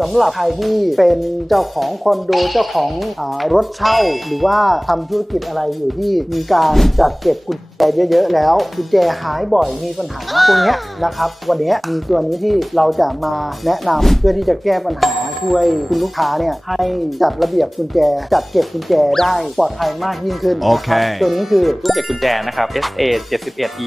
สำหรับใครที่เป็นเจ้าของคอนโดเจ้าของอรถเช่า หรือว่าทำธุรกิจอะไรอยู่ที่มีการจัดเก็บกุญแจเยอะๆแล้ว กุญแจหายบ่อยมีปัญหาพวกเนี้ยนะครับ วันนี้มีตัวนี้ที่เราจะมาแนะนำเพื่อที่จะแก้ปัญหา ช่วยคุณลูกค้าเนี่ยให้จัดระเบียบกุญแจ จัดเก็บกุญแจได้ปลอดภัยมากยิ่งขึ้นโอเคนะครับตัวนี้คือตู้เก็บกุญแจนะครับ SA 71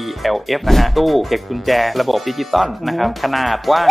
ELF นะฮะตู้เก็บกุญแจระบบดิจิตอลนะครับขนาดกว้าง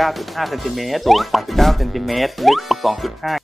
29.5 เซนติเมตรสูง 39 เซนติเมตรลึก 12.5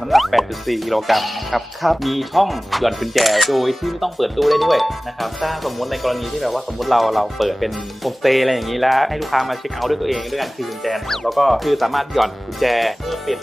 น้ำหนัก 8.4 กิโลกรัมนะครับครับ มีช่องหย่อนกุญแจโดยที่ไม่ต้องเปิดตู้ได้ด้วยนะครับถ้าสมมติในกรณีที่แบบว่าสมมติเราเราเปิดเป็นโฮมสเตย์อะไรอย่างนี้แล้วให้ลูกค้ามา check out ด้วยตัวเองด้วยการคืนกุญแจนะครับแล้วก็คือสามารถหย่อนกุญแจเมื่อปิด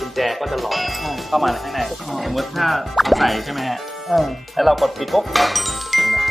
กุญแจก็จะหลอกอ่าเข้ามาข้างในสมมติถ้าใส่ใช่ไหมฮะเออแล้วเรากดปิดปุ๊บ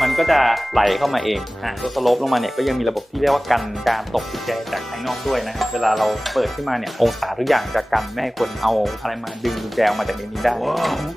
มันก็จะไหลเข้ามาเองอะตัวสโลปลงมาเนี่ยก็ยังมีระบบที่เรียกว่ากันการตกกุญแจจากภายนอกด้วยนะครับเวลาเราเปิดขึ้นมาเนี่ยองศาทุกอย่างจะกันไม่ให้คนเอาอะไรมาดึงกุญแจออกมาจากในนี้ได้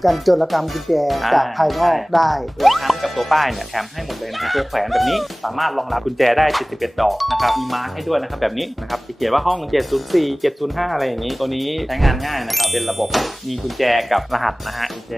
การโจรกรรมกุญแจอ่าจากภายนอกได้ตัวชั้นกับตัวป้ายเนี่ยแถมให้หมดเลยนะฮะตัวแขวนแบบนี้สามารถรองรับกุญแจได้ 71 ดอกนะครับมีมาร์คให้ด้วยนะครับแบบนี้นะครับที่เขียนว่าห้อง 704 705 อะไรอย่างนี้ ตัวนี้ใช้งานง่ายนะครับเป็นระบบมีกุญแจกับรหัสนะฮะกุญแจ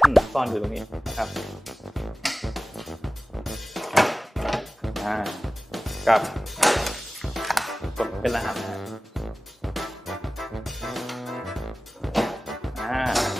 อืมซ่อนอยู่ตรงนี้นะครับ กับกดเป็นรหัสนะ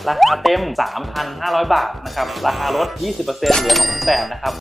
ราคาเต็ม 3,500 บาทนะครับ ราคาลด 20%เหลือ2,800นะครับ